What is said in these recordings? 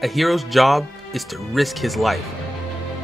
A hero's job is to risk his life,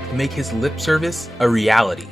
to make his lip service a reality.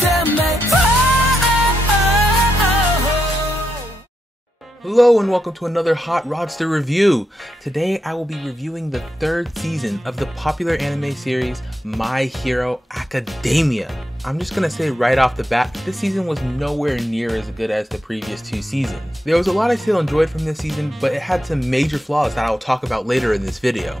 Hello and welcome to another Hot Rodster review. Today I will be reviewing the third season of the popular anime series My Hero Academia. I'm just gonna say right off the bat, this season was nowhere near as good as the previous two seasons. There was a lot I still enjoyed from this season, but it had some major flaws that I will talk about later in this video.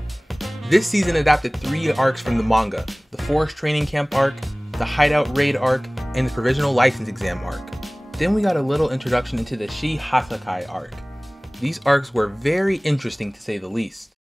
This season adapted three arcs from the manga, the Forest Training Camp arc, the Hideout Raid arc, and the Provisional License Exam arc. Then we got a little introduction into the Shie Hassaikai arc. These arcs were very interesting to say the least.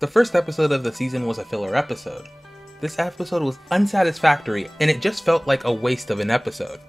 The first episode of the season was a filler episode. This episode was unsatisfactory and it just felt like a waste of an episode.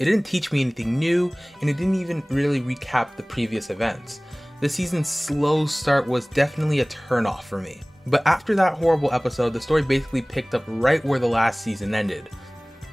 It didn't teach me anything new and it didn't even really recap the previous events. The season's slow start was definitely a turnoff for me. But after that horrible episode, the story basically picked up right where the last season ended.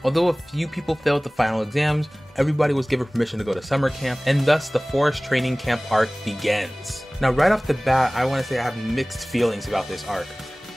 Although a few people failed the final exams, everybody was given permission to go to summer camp, and thus the forest training camp arc begins. Now, right off the bat, I want to say I have mixed feelings about this arc.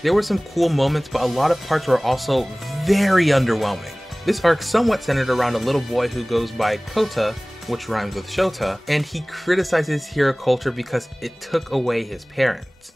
There were some cool moments, but a lot of parts were also very underwhelming. This arc somewhat centered around a little boy who goes by Kota, which rhymes with Shota, and he criticizes hero culture because it took away his parents.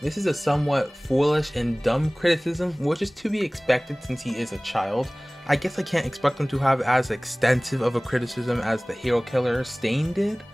This is a somewhat foolish and dumb criticism, which is to be expected since he is a child. I guess I can't expect them to have as extensive of a criticism as the hero killer Stain did,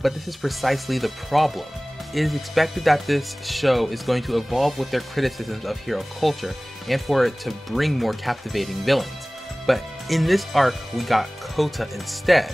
but this is precisely the problem. It is expected that this show is going to evolve with their criticisms of hero culture and for it to bring more captivating villains. But in this arc, we got Kota instead.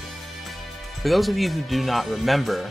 For those of you who do not remember,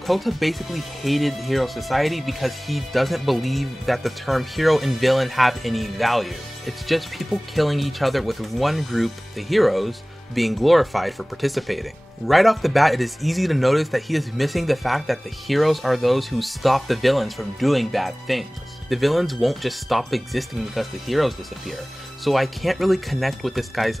Kota basically hated Hero Society because he doesn't believe that the term hero and villain have any value. It's just people killing each other with one group, the heroes, being glorified for participating. Right off the bat, it is easy to notice that he is missing the fact that the heroes are those who stop the villains from doing bad things. The villains won't just stop existing because the heroes disappear, so I can't really connect with this guy's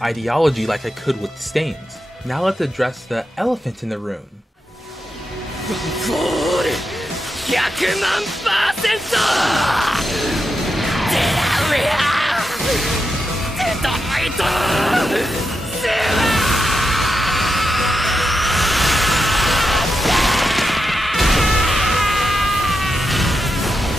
ideology like I could with Stains. Now let's address the elephant in the room. ゴ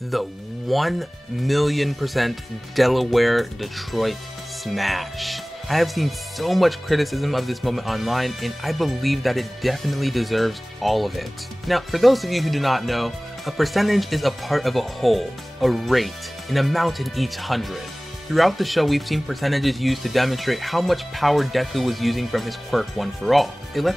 the 1 million percent Delaware Detroit smash. I have seen so much criticism of this moment online, and I believe that it definitely deserves all of it. Now, for those of you who do not know, a percentage is a part of a whole, a rate, an amount in each hundred. Throughout the show, we've seen percentages used to demonstrate how much power Deku was using from his quirk One for All. It let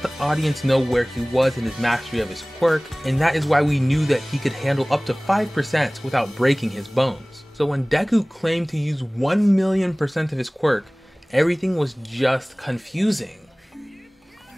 the audience know where he was in his mastery of his quirk, and that is why we knew that he could handle up to 5% without breaking his bones. So when Deku claimed to use 1 million percent of his quirk, everything was just confusing.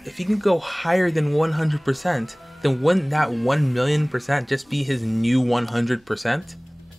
If he can go higher than 100%, then wouldn't that 1 million percent just be his new 100%?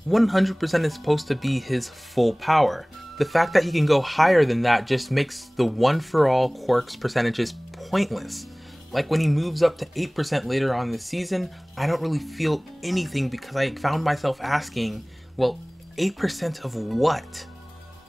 100% is supposed to be his full power. The fact that he can go higher than that just makes the one for all quirks percentages pointless. Like when he moves up to 8% later on this season, I don't really feel anything because I found myself asking, well, 8% of what?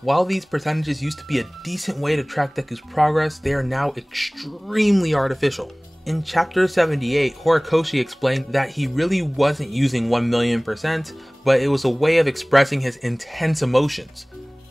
While these percentages used to be a decent way to track Deku's progress, they are now extremely artificial. In chapter 78, Horikoshi explained that he really wasn't using 1 million percent, but it was a way of expressing his intense emotions.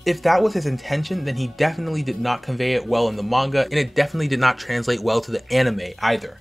If that was his intention, then he definitely did not convey it well in the manga, and it definitely did not translate well to the anime either.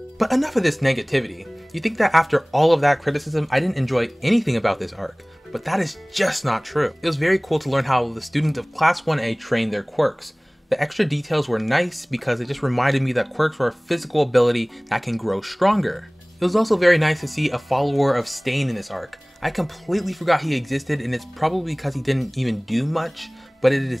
But enough of this negativity. You think that after all of that criticism, I didn't enjoy anything about this arc, but that is just not true. It was very cool to learn how the students of Class 1A train their quirks. The extra details were nice because it just reminded me that quirks are a physical ability that can grow stronger. It was also very nice to see a follower of Stain in this arc. I completely forgot he existed and it's probably because he didn't even do much, but it is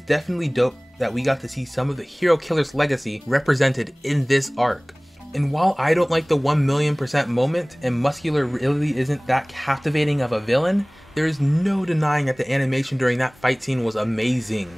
definitely dope that we got to see some of the hero killer's legacy represented in this arc. And while I don't like the 1 million percent moment and Muscular really isn't that captivating of a villain, there is no denying that the animation during that fight scene was amazing.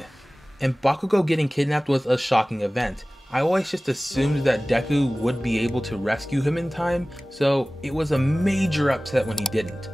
And Bakugo getting kidnapped was a shocking event, I always just assumed that Deku would be able to rescue him in time, so it was a major upset when he didn't.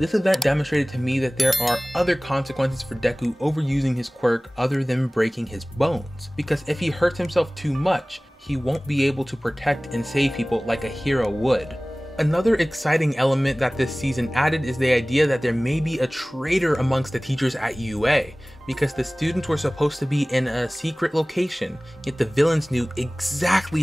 This event demonstrated to me that there are other consequences for Deku overusing his quirk other than breaking his bones, because if he hurts himself too much, he won't be able to protect and save people like a hero would. Another exciting element that this season added is the idea that there may be a traitor amongst the teachers at UA, because the students were supposed to be in a secret location, yet the villains knew exactly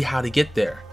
how to get there.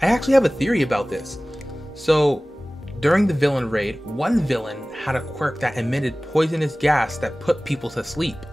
I actually have a theory about this. So, during the villain raid, one villain had a quirk that emitted poisonous gas that put people to sleep.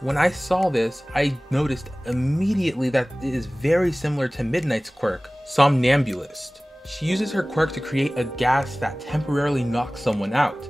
When I saw this, I noticed immediately that it is very similar to Midnight's quirk, Somnambulist. She uses her quirk to create a gas that temporarily knocks someone out.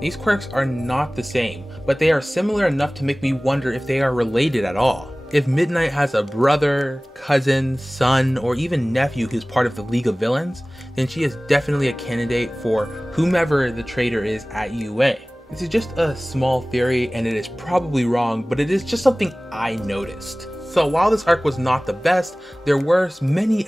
These quirks are not the same, but they are similar enough to make me wonder if they are related at all. If Midnight has a brother, cousin, son, or even nephew who's part of the League of Villains, then she is definitely a candidate for whomever the traitor is at UA. This is just a small theory and it is probably wrong, but it is just something I noticed. So while this arc was not the best, there were many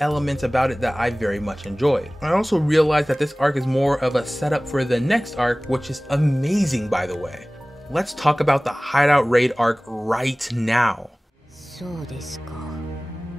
elements about it that I very much enjoyed. I also realized that this arc is more of a setup for the next arc, which is amazing by the way. Let's talk about the Hideout Raid arc right now. そうですか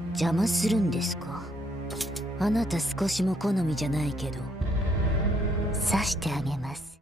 邪魔するんですかあなた少しも好みじゃないけど刺してあげます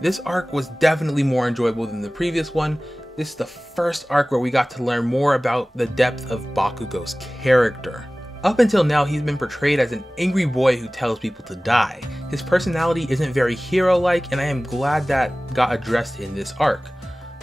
This arc was definitely more enjoyable than the previous one. this is the first arc where we got to learn more about the depth of Bakugo's character. Up until now, he's been portrayed as an angry boy who tells people to die. His personality isn't very hero-like, and I am glad that got addressed in this arc.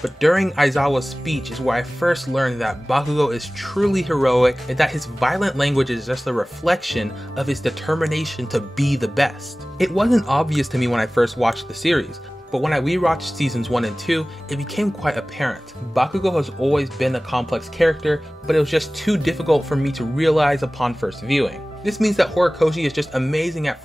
But during Aizawa's speech is where I first learned that Bakugo is truly heroic and that his violent language is just a reflection of his determination to be the best. It wasn't obvious to me when I first watched the series, but when I rewatched seasons 1 and 2, it became quite apparent. Bakugo has always been a complex character, but it was just too difficult for me to realize upon first viewing. This means that Horikoshi is just amazing at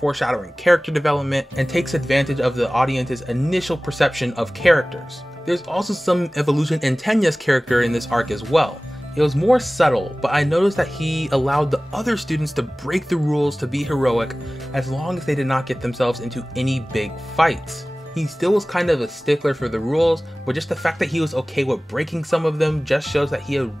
foreshadowing character development and takes advantage of the audience's initial perception of characters. There's also some evolution in Tenya's character in this arc as well. It was more subtle, but I noticed that he allowed the other students to break the rules to be heroic as long as they did not get themselves into any big fights. He still was kind of a stickler for the rules, but just the fact that he was okay with breaking some of them just shows that he had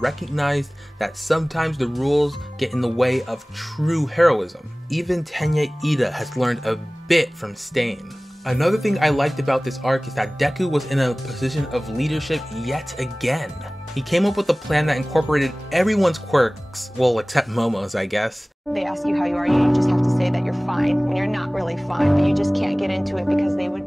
recognized that sometimes the rules get in the way of true heroism. Even Tenya Iida has learned a bit from Stain. Another thing I liked about this arc is that Deku was in a position of leadership yet again. He came up with a plan that incorporated everyone's quirks, well except Momo's I guess, They ask you how you are, you just have to say that you're fine when you're not really fine, but you just can't get into it because they would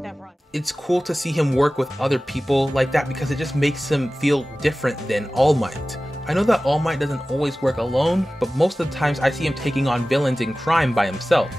never. It's cool to see him work with other people like that because it just makes him feel different than All Might. I know that All Might doesn't always work alone, but most of the times I see him taking on villains in crime by himself.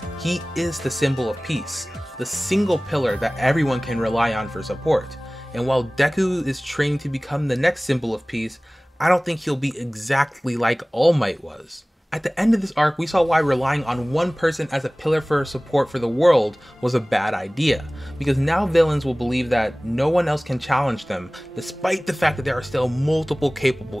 He is the symbol of peace, the single pillar that everyone can rely on for support. And while Deku is training to become the next symbol of peace, I don't think he'll be exactly like All Might was. At the end of this arc, we saw why relying on one person as a pillar for support for the world was a bad idea, because now villains will believe that no one else can challenge them, despite the fact that there are still multiple capable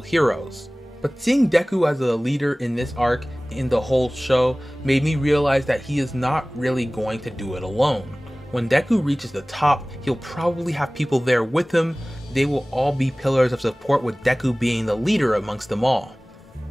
heroes. But seeing Deku as a leader in this arc in the whole show made me realize that he is not really going to do it alone. When Deku reaches the top, he'll probably have people there with him. They will all be pillars of support with Deku being the leader amongst them all.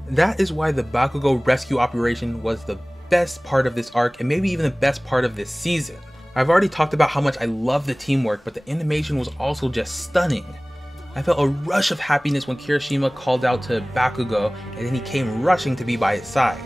That is why the Bakugo rescue operation was the best part of this arc and maybe even the best part of this season. I've already talked about how much I love the teamwork, but the animation was also just stunning. I felt a rush of happiness when Kirishima called out to Bakugo and then he came rushing to be by his side.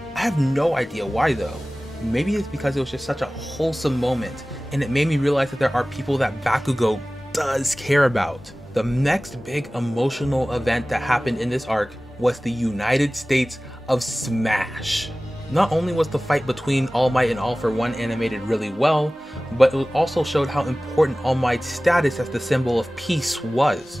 I have no idea why though. Maybe it's because it was just such a wholesome moment and it made me realize that there are people that Bakugo does care about. The next big emotional event that happened in this arc was the United States of Smash. Not only was the fight between All Might and All for One animated really well, but it also showed how important All Might's status as the symbol of peace was.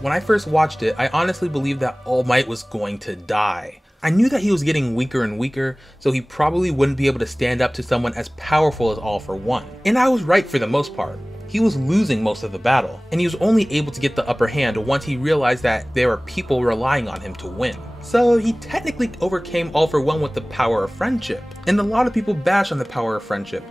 When I first watched it, I honestly believed that All Might was going to die. I knew that he was getting weaker and weaker, so he probably wouldn't be able to stand up to someone as powerful as All for One. And I was right for the most part. He was losing most of the battle, and he was only able to get the upper hand once he realized that there were people relying on him to win. So he technically overcame All for One with the power of friendship. And a lot of people bash on the power of friendship,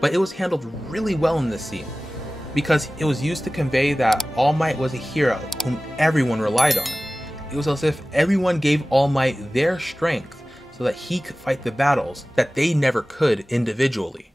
but it was handled really well in this scene. Because it was used to convey that All Might was a hero whom everyone relied on. It was as if everyone gave All Might their strength so that he could fight the battles that they never could individually.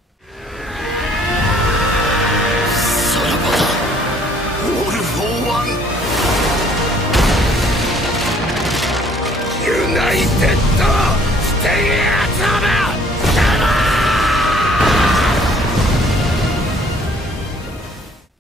ユナイテッド・ステイアツ・オブ・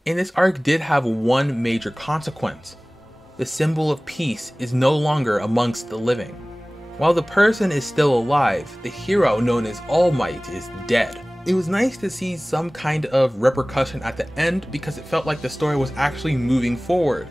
And this arc did have one major consequence. The symbol of peace is no longer amongst the living. While the person is still alive, the hero known as All Might is dead. It was nice to see some kind of repercussion at the end because it felt like the story was actually moving forward.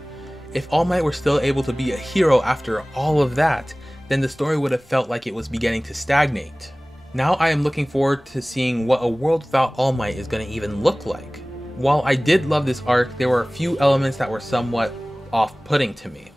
If All Might were still able to be a hero after all of that, then the story would have felt like it was beginning to stagnate. Now I am looking forward to seeing what a world without All Might is going to even look like. While I did love this arc, there were a few elements that were somewhat off-putting to me.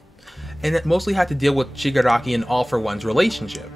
And it mostly had to deal with Shigaraki and All for One's relationship.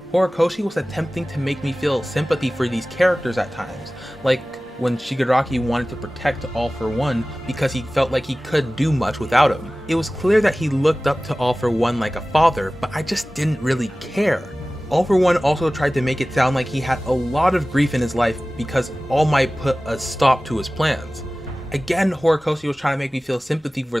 Horikoshi was attempting to make me feel sympathy for these characters at times, like when Shigaraki wanted to protect All for One because he felt like he could do much without him. It was clear that he looked up to All for One like a father, but I just didn't really care. All for One also tried to make it sound like he had a lot of grief in his life because All Might put a stop to his plans. Again, Horikoshi was trying to make me feel sympathy for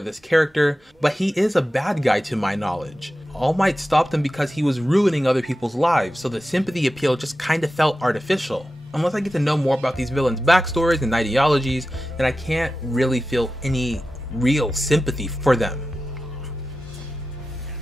this character, but he is a bad guy to my knowledge. All Might stopped him because he was ruining other people's lives, so the sympathy appeal just kinda felt artificial. Unless I get to know more about these villains' backstories and ideologies, then I can't really feel any real sympathy for them.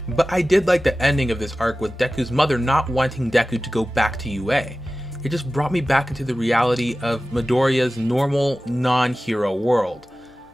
But I did like the ending of this arc with Deku's mother not wanting Deku to go back to UA. It just brought me back into the reality of Midoriya's normal, non-hero world.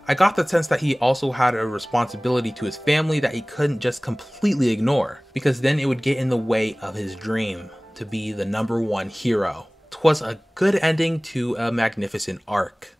I got the sense that he also had a responsibility to his family that he couldn't just completely ignore, because then it would get in the way of his dream to be the number one hero. 'Twas a good ending to a magnificent arc.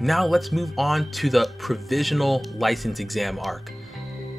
Now let's move on to the provisional license exam arc,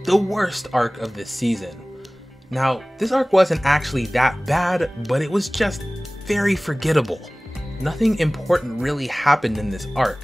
the worst arc of this season. Now, this arc wasn't actually that bad, but it was just very forgettable. Nothing important really happened in this arc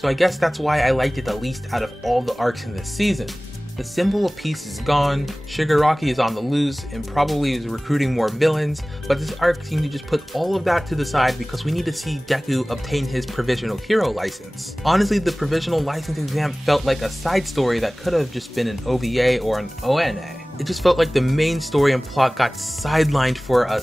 so I guess that's why I liked it the least out of all the arcs in this season. The symbol of peace is gone, Shigaraki is on the loose and probably is recruiting more villains, but this arc seemed to just put all of that to the side because we need to see Deku obtain his provisional hero license. Honestly, the provisional license exam felt like a side story that could have just been an OVA or an ONA. It just felt like the main story and plot got sidelined for a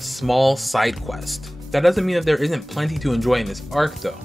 small side quest. That doesn't mean that there isn't plenty to enjoy in this arc though.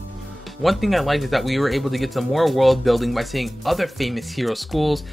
One thing I liked is that we were able to get some more world building by seeing other famous hero schools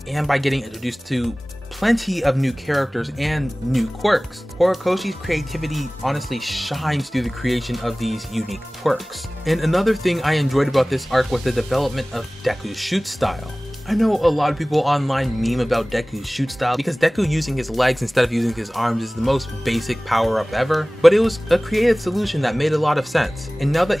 and by getting introduced to plenty of new characters and new quirks. Horikoshi's creativity honestly shines through the creation of these unique quirks. And another thing I enjoyed about this arc was the development of Deku's shoot style. I know a lot of people online meme about Deku's shoot style because Deku using his legs instead of using his arms is the most basic power up ever, but it was a creative solution that made a lot of sense. And now that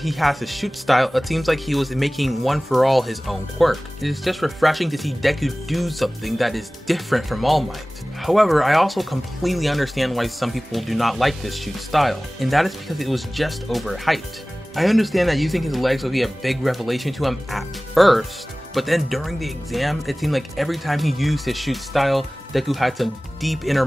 he has his shoot style, it seems like he was making one for all his own quirk. It is just refreshing to see Deku do something that is different from All Might. However, I also completely understand why some people do not like this shoot style, and that is because it was just overhyped. I understand that using his legs would be a big revelation to him at first, but then during the exam, it seemed like every time he used his shoot style, Deku had some deep inner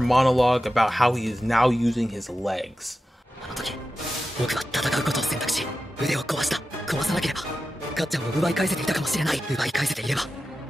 monologue about how he is now using his legs. あの時僕は戦うことを選択し腕を壊した壊さなければガッチャンを奪い返せていたかもしれない。奪い返せていれば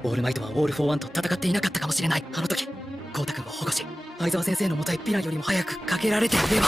オールマイトはオール・フォー・ワンと戦っていなかったかもしれない。あの時光太君を保護し相沢先生のもとへヴィラよりも早くかけられていれば。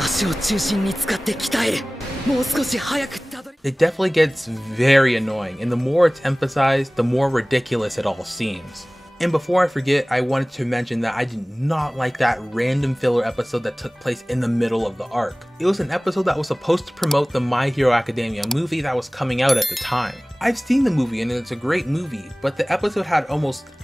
足を中心に使って鍛える。もう少し早く It definitely gets very annoying, and the more it's emphasized, the more ridiculous it all seems. And before I forget, I wanted to mention that I did not like that random filler episode that took place in the middle of the arc. It was an episode that was supposed to promote the My Hero Academia movie that was coming out at the time. I've seen the movie and it's a great movie, but the episode had almost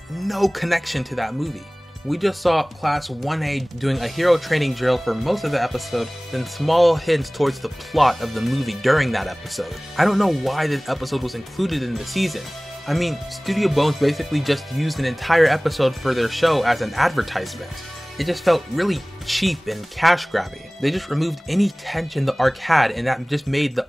no connection to that movie. We just saw Class 1A doing a hero training drill for most of the episode, then small hints towards the plot of the movie during that episode. I don't know why this episode was included in the season. I mean, Studio Bones basically just used an entire episode for their show as an advertisement. It just felt really cheap and cash grabby. They just removed any tension the arc had and that just made the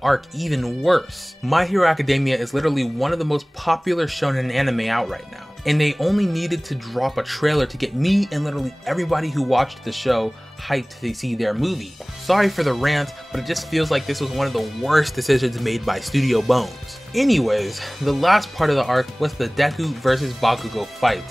arc even worse. My Hero Academia is literally one of the most popular shonen anime out right now. And they only needed to drop a trailer to get me and literally everybody who watched the show hyped to see their movie. Sorry for the rant, but it just feels like this was one of the worst decisions made by Studio Bones. Anyways, the last part of the arc was the Deku versus Bakugo fight,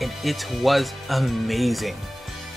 and it was amazing.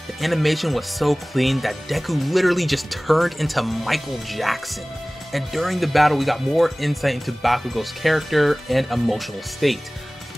The animation was so clean that Deku literally just turned into Michael Jackson. And during the battle, we got more insight into Bakugo's character and emotional state.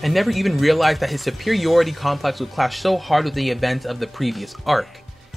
I never even realized that his superiority complex would clash so hard with the events of the previous arc.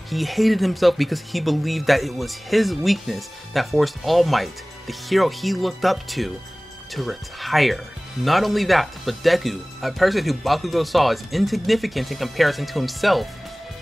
He hated himself because he believed that it was his weakness that forced All Might, the hero he looked up to, to retire. Not only that, but Deku, a person who Bakugo saw as insignificant in comparison to himself,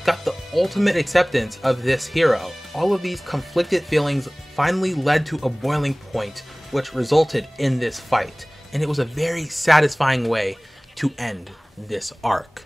got the ultimate acceptance of this hero. All of these conflicted feelings finally led to a boiling point, which resulted in this fight, and it was a very satisfying way to end this arc.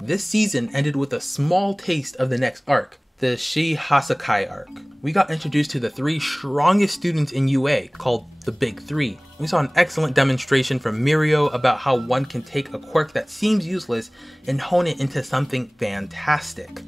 This season ended with a small taste of the next arc, the Shie Hassaikai arc. We got introduced to the three strongest students in UA, called the Big Three. We saw an excellent demonstration from Mirio about how one can take a quirk that seems useless and hone it into something fantastic.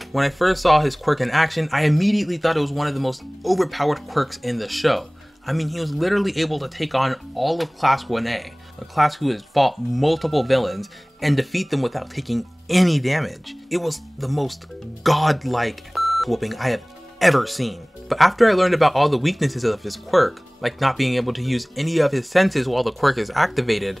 When I first saw his quirk in action, I immediately thought it was one of the most overpowered quirks in the show. I mean, he was literally able to take on all of Class 1A, a class who has fought multiple villains, and defeat them without taking any damage. It was the most godlike whooping I have ever seen. But after I learned about all the weaknesses of his quirk, like not being able to use any of his senses while the quirk is activated,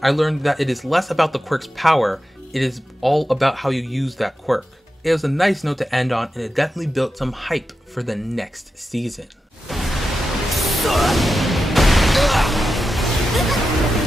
I learned that it is less about the quirk's power, it is all about how you use that quirk. It was a nice note to end on and it definitely built some hype for the next season.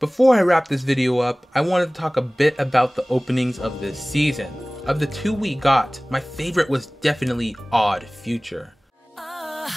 Before I wrap this video up, I wanted to talk a bit about the openings of this season. Of the two we got, my favorite was definitely Odd Future. The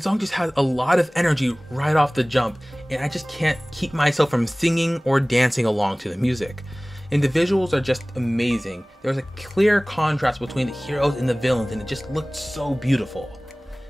song just has a lot of energy right off the jump, and I just can't keep myself from singing or dancing along to the music. And the visuals are just amazing. There's a clear contrast between the heroes and the villains, and it just looked so beautiful.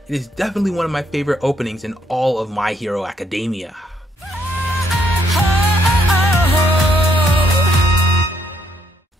It is definitely one of my favorite openings in all of My Hero Academia.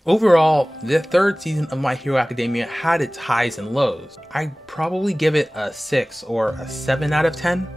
Overall, the third season of My Hero Academia had its highs and lows. I'd probably give it a 6 or a 7 out of 10,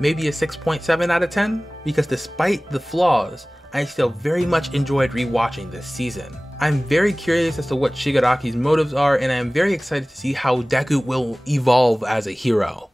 maybe a 6.7 out of 10, because despite the flaws, I still very much enjoyed rewatching this season. I'm very curious as to what Shigaraki's motives are, and I am very excited to see how Deku will evolve as a hero.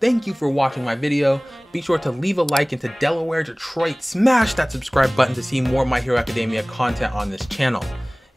Thank you for watching my video. Be sure to leave a like into Delaware, Detroit, smash that subscribe button to see more My Hero Academia content on this channel.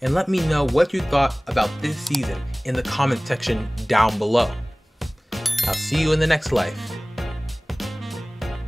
And let me know what you thought about this season in the comment section down below. I'll see you in the next life.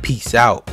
Peace out.